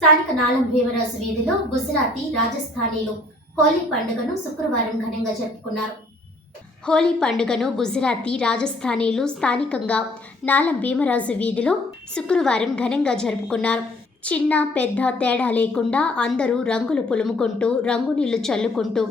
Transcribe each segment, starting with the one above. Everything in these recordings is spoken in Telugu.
స్థానిక నాలం భీమరాజు వీధిలో గుజరాతీ రాజస్థానీలు హోలీ పండుగను శుక్రవారం ఘనంగా జరుపుకున్నారు. హోలీ పండుగను గుజరాతీ రాజస్థానీలు స్థానికంగా నాలం భీమరాజు వీధిలో శుక్రవారం ఘనంగా జరుపుకున్నారు. చిన్న పెద్ద తేడా లేకుండా అందరూ రంగులు పులుముకుంటూ రంగునీళ్ళు చల్లుకుంటూ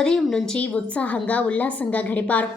ఉదయం నుంచి ఉత్సాహంగా ఉల్లాసంగా గడిపారు.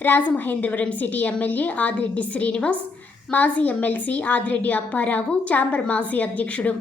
రాజమహేంద్రవరం సిటీ ఎమ్మెల్యే ఆదిరెడ్డి శ్రీనివాస్ మాజీ ఎమ్మెల్సీ ఆదిరెడ్డి అప్పారావు ఛాంబర్ మాజీ అధ్యక్షుడు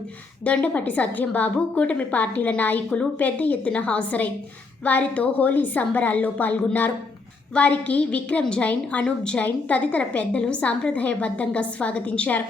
దొండపట్టి సత్యంబాబు కూటమి పార్టీల నాయకులు పెద్ద ఎత్తున హాజరై వారితో హోలీ సంబరాల్లో పాల్గొన్నారు. వారికి విక్రమ్ జైన్ అనూప్ జైన్ తదితర పెద్దలు సాంప్రదాయబద్ధంగా స్వాగతించారు.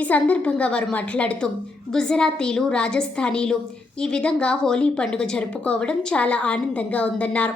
ఈ సందర్భంగా వారు మాట్లాడుతూ గుజరాతీలు రాజస్థానీలు ఈ విధంగా హోలీ పండుగ జరుపుకోవడం చాలా ఆనందంగా ఉందన్నారు.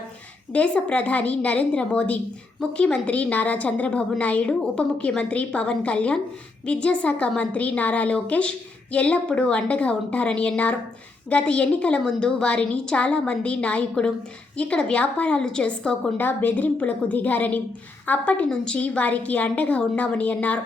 దేశ ప్రధాని నరేంద్ర మోదీ ముఖ్యమంత్రి నారా చంద్రబాబు నాయుడు ఉప ముఖ్యమంత్రి పవన్ కళ్యాణ్ విద్యాశాఖ మంత్రి నారా లోకేష్ ఎల్లప్పుడూ అండగా ఉంటారని అన్నారు. గత ఎన్నికల ముందు వారిని చాలామంది నాయకుడు ఇక్కడ వ్యాపారాలు చేసుకోకుండా బెదిరింపులకు దిగారని అప్పటి నుంచి వారికి అండగా ఉన్నామని అన్నారు.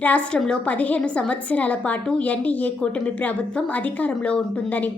రాష్ట్రంలో పదిహేను సంవత్సరాల పాటు ఎన్డీఏ కూటమి ప్రభుత్వం అధికారంలో ఉంటుందని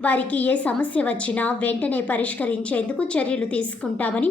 వారికి ఏ సమస్య వచ్చినా వెంటనే పరిష్కరించేందుకు చర్యలు తీసుకుంటామని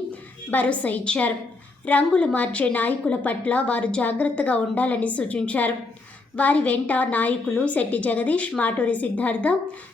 భరోసా ఇచ్చారు. రంగులు మార్చే నాయకుల పట్ల వారు జాగ్రత్తగా ఉండాలని సూచించారు. వారి వెంట నాయకులు శెట్టి జగదీష్ మాటూరి సిద్ధార్థ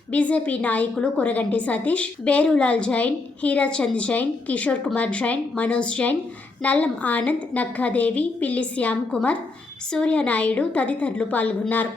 బీజేపీ నాయకులు కొరగంటి సతీష్ బేరులాల్ జైన్ హీరాచంద్ జైన్ కిషోర్ కుమార్ జైన్ మనోజ్ జైన్ నల్లం ఆనంద్ నక్కాదేవి పిల్లి శ్యామ్ కుమార్ సూర్యనాయుడు తదితరులు పాల్గొన్నారు.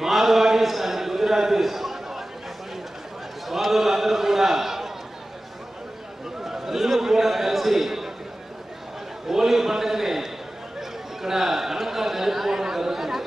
మార్వాడీస్ అండ్ గుజరాతీస్ సోదరులందరూ కూడా మీరు కూడా కలిసి హోలీ పండుగని ఇక్కడ ఘనంగా జరుపుకోవడం జరుగుతుంది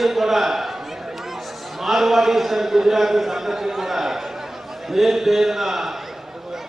సందర్శన కూడా మార్వాడీస్ అండ్ గుజరాతీస్ అందరికీ కూడా పేరు పేరున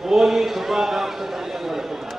హోలీ శుభాకాంక్షలు తెలియజేస్తున్నాను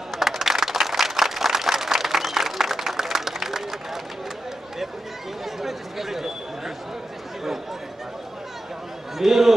మీరు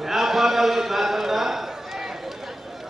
వ్యాపారాలే కాకుండా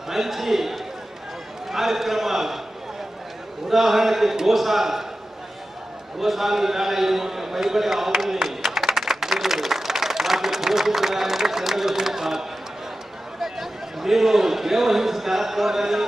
మంచి కార్యక్రమాలు ఉదాహరణకి గోసాలు గోసాలు ఇవాళ ఈ ఆవుల్ని మీరు వాటిని పోషించడానికి చిన్న విషయం కాదు మీరు దేవహింస జరగకూడదని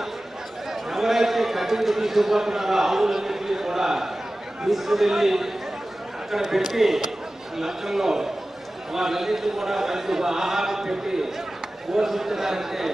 ఎవరైతే కఠిన తీసుకుపోతున్నారో ఆవులన్నింటినీ కూడా తీసుకువెళ్ళి అక్కడ పెట్టి లక్షల్లో వాళ్ళన్నింటినీ కూడా మంచి ఆహారం పెట్టి పోషించడాలంటే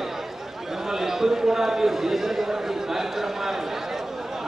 మిమ్మల్ని ఎప్పుడు కూడా మీరు చేసినటువంటి కార్యక్రమాన్ని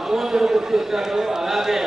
కార్యక్రమాలు గుర్తిస్తారు అలాగే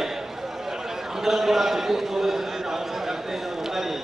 అందరం కూడా గుర్తించుకోవాల్సిన అవసరం ఎంతైనా ఉందని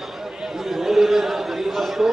ఈ హోలీ రోజున తెలియవస్తూ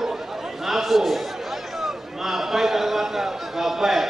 నాకు మా అబ్బాయి తర్వాత ఒక అబ్బాయి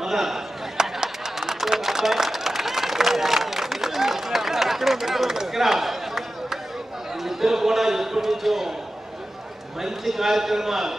మన ఇద్దరు కూడా ఎప్పటి నుంచో మంచి కార్యక్రమాలు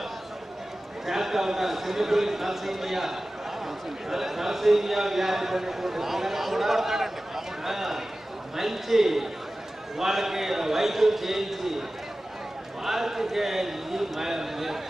చేస్తా ఉంటారు. చిన్నపిల్లలకి తలసేమియా తలసేమియా వ్యాధి పడినటువంటి కూడా మంచి వాళ్ళకి వైద్యం చేయించి వాళ్ళకి ఈ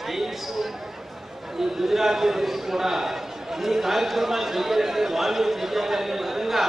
చేయించు ఈ గుజరాతీ కూడా ఈ కార్యక్రమాలు చేయాలంటే వాళ్ళు చేయాలనే విధంగా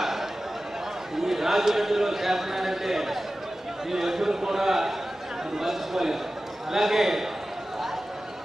ఈ రాజమండ్రిలో చేస్తున్నారంటే మేము ఎప్పుడు కూడా మర్చిపోలేదు అలాగే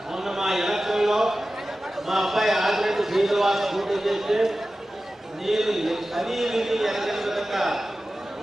మొన్న మా ఎలక్షన్లో మా అబ్బాయి ఆదిరెడ్డి శ్రీనివాస్ పోటీ చేస్తే నేను కనీ విని ఎరగని విధంగా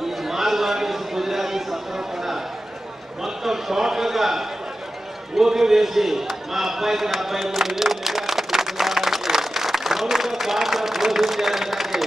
ఈ మార్వాడీస్ గుజరాతీస్ అందరూ కూడా మొత్తం టోటల్గా ఓకే వేసి మా అబ్బాయికి డెబ్బై మూడు వేలు తీసుకురావడానికి ప్రముఖ పాత్ర పోషించారనడానికి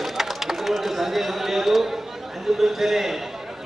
ఎటువంటి సందేహం లేదు. అందుగురించనే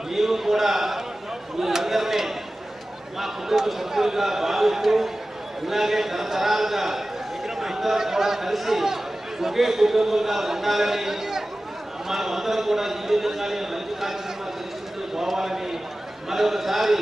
మేము కూడా మీరందరినీ మా కుటుంబ సభ్యులుగా భావిస్తూ ఇలాగే తరతరాలుగా అందరం కూడా కలిసి ఒకే కుటుంబంగా ఉండాలని మనం అందరం కూడా ఈ విధంగానే మంచి కార్యక్రమాలు చేసుకుంటూ పోవాలని మరొకసారి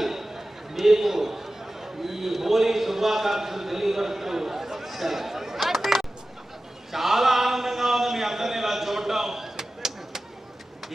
మీకు ఈ హోలీ శుభాకాంక్షలు తెలియపడుతూ చాలా ఆనందంగా ఉంది మీ అందరిని ఇలా చూడటం.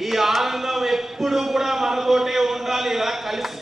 ఈ ఆనందం ఎప్పుడు కూడా మనతోటే ఉండాలి ఇలా కలిసి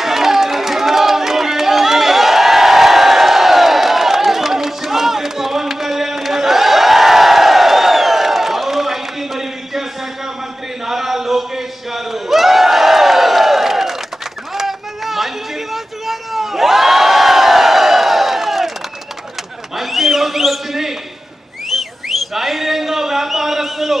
ధైర్యంగా వ్యాపారస్తులు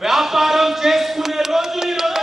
వ్యాపారం చేసుకునే రోజులు ఈ రోజు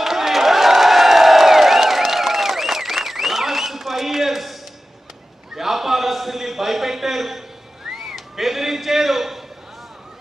లాస్ట్ ఫైవ్ ఇయర్స్ వ్యాపారస్తుల్ని భయపెట్టారు బెదిరించారు.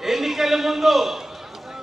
ఎన్నికల ముందు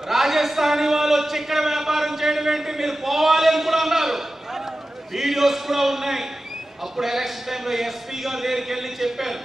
రాజస్థానీ వాళ్ళు వచ్చి ఇక్కడ వ్యాపారం చేయడం ఏంటి? మీరు పోవాలి అని కూడా అన్నారు. వీడియోస్ కూడా ఉన్నాయి. అప్పుడు ఎలక్షన్ టైంలో ఎస్పీ గారు దగ్గరికి వెళ్ళి చెప్పారు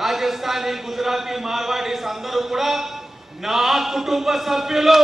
రాజస్థానీ గుజరాతీ మార్వాడీస్ అందరూ కూడా నా కుటుంబ సభ్యులు.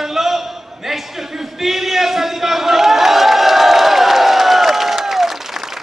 రాష్ట్రంలో నెక్స్ట్ ఫిఫ్టీన్ ఇయర్స్ అధికారంలో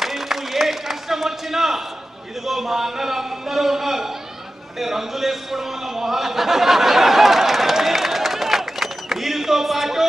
మీకు ఏ కష్టం వచ్చినా ఇదిగో మా అన్నలు అందరూ ఉన్నారు. అంటే రంగులు వేసుకోవడం వల్ల మొహాలు వీరితో పాటు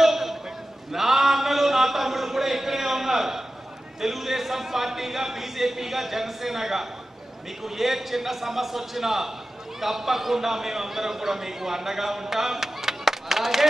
నా అన్నలు నా తమ్ముడు కూడా ఇక్కడే ఉన్నారు. తెలుగుదేశం పార్టీగా బీజేపీగా జనసేనగా. మీకు ఏ చిన్న సమస్య వచ్చినా తప్పకుండా మేమందరం కూడా మీకు అండగా ఉంటాం. అలాగే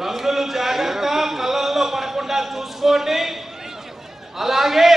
రంగులు జాగ్రత్త కళ్ళల్లో పడకుండా చూసుకోండి. అలాగే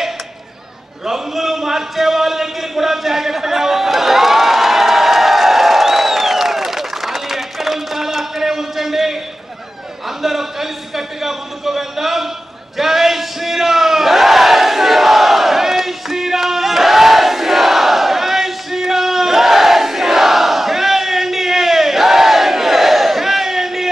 రంగులు మార్చే వాళ్ళ దగ్గర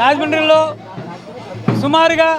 రాజమండ్రిలో సుమారుగా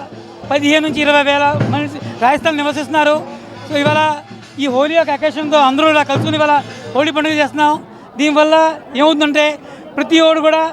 పదిహేను నుంచి ఇరవై వేల మనిషి రాజస్థాన్ నివసిస్తున్నారు. సో ఇవాళ ఈ హోలీ యొక్క అకేషన్తో అందరూ ఇలా కలుసుకుని ఇవాళ హోలీ పండుగ చేస్తున్నాం. దీనివల్ల ఏమవుతుందంటే ప్రతి ఒడు కూడా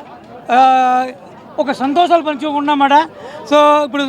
ఒక సంతోషాలు పంచుకున్నమాట సో ఇప్పుడు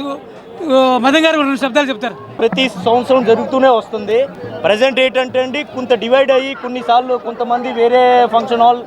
మదన్ గారు రెండు శబ్దాలు చెప్తారు. ప్రతి సంవత్సరం జరుగుతూనే వస్తుంది. ప్రజెంట్ ఏంటంటే అండి కొంత డివైడ్ అయ్యి కొన్నిసార్లు కొంతమంది వేరే ఫంక్షన్ హాల్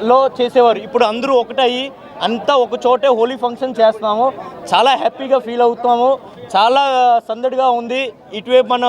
హాల్లో చేసేవారు ఇప్పుడు అందరూ ఒకటయ్యి అంతా ఒక చోటే హోలీ ఫంక్షన్ చేస్తున్నాము చాలా హ్యాపీగా ఫీల్ అవుతాము చాలా సందడిగా ఉంది ఇటువైపు మన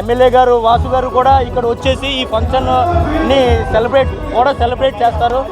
ఎమ్మెల్యే గారు వాసు గారు కూడా ఇక్కడ వచ్చేసి ఈ ఫంక్షన్ని సెలబ్రేట్ కూడా సెలబ్రేట్ చేస్తారు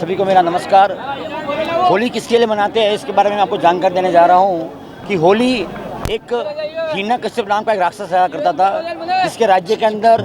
सभी को मेरा नमस्कार होली किसके लिए मनाते हैं इसके बारे में मैं आपको जानकारी देने जा रहा हूँ कि होली एक हिरण्य कश्यप नाम का एक राक्षस रहा करता था जिसके राज्य के अंदर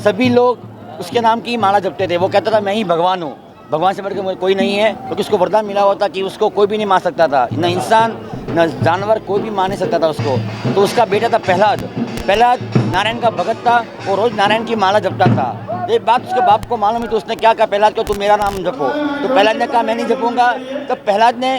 सभी लोग उसके नाम की माला जपते थे। वो कहता था, मैं ही भगवान हूँ। भगवान से बढ़ के मुझे कोई नहीं है, क्योंकि तो उसको वरदान मिला हुआ था कि उसको कोई भी नहीं मार सकता था। न इंसान, न जानवर कोई भी मार नहीं सकता था उसको। तो उसका बेटा था प्रहलाद। प्रहलाद नारायण का भगत था, वो रोज नारायण की माला जपता था। ये बात उसके बाप को मालूम है तो उसने क्या कहा, प्रहलाद को तुम मेरा नाम जपो। तो प्रहलाद ने कहा, मैं नहीं जपूँगा। तब प्रहलाद ने,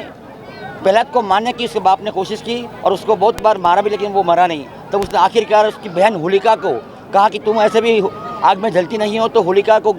प्रहलाद को मारने की उसके बाप ने कोशिश की और उसको बहुत बार मारा भी, लेकिन वो मरा नहीं। तब उसने आखिरकार उसकी बहन होलिका को कहा कि, तुम ऐसे भी आग में जलती नहीं हो तो होलिका को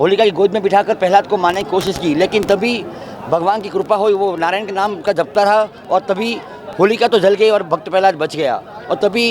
होलिका की गोद में बिठाकर प्रहलाद को मारने की कोशिश की, लेकिन तभी भगवान की कृपा हुई, वो नारायण के नाम का जपता रहा और तभी होलिका तो जल गई और भक्त प्रहलाद बच गया। और तभी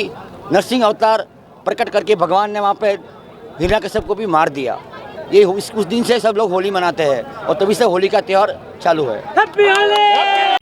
नरसिंह अवतार प्रकट करके भगवान ने वहाँ पर हिरणा कश्यप को भी मार दिया। ये उस दिन से सब लोग होली मनाते हैं और तभी से होली का त्यौहार चालू है।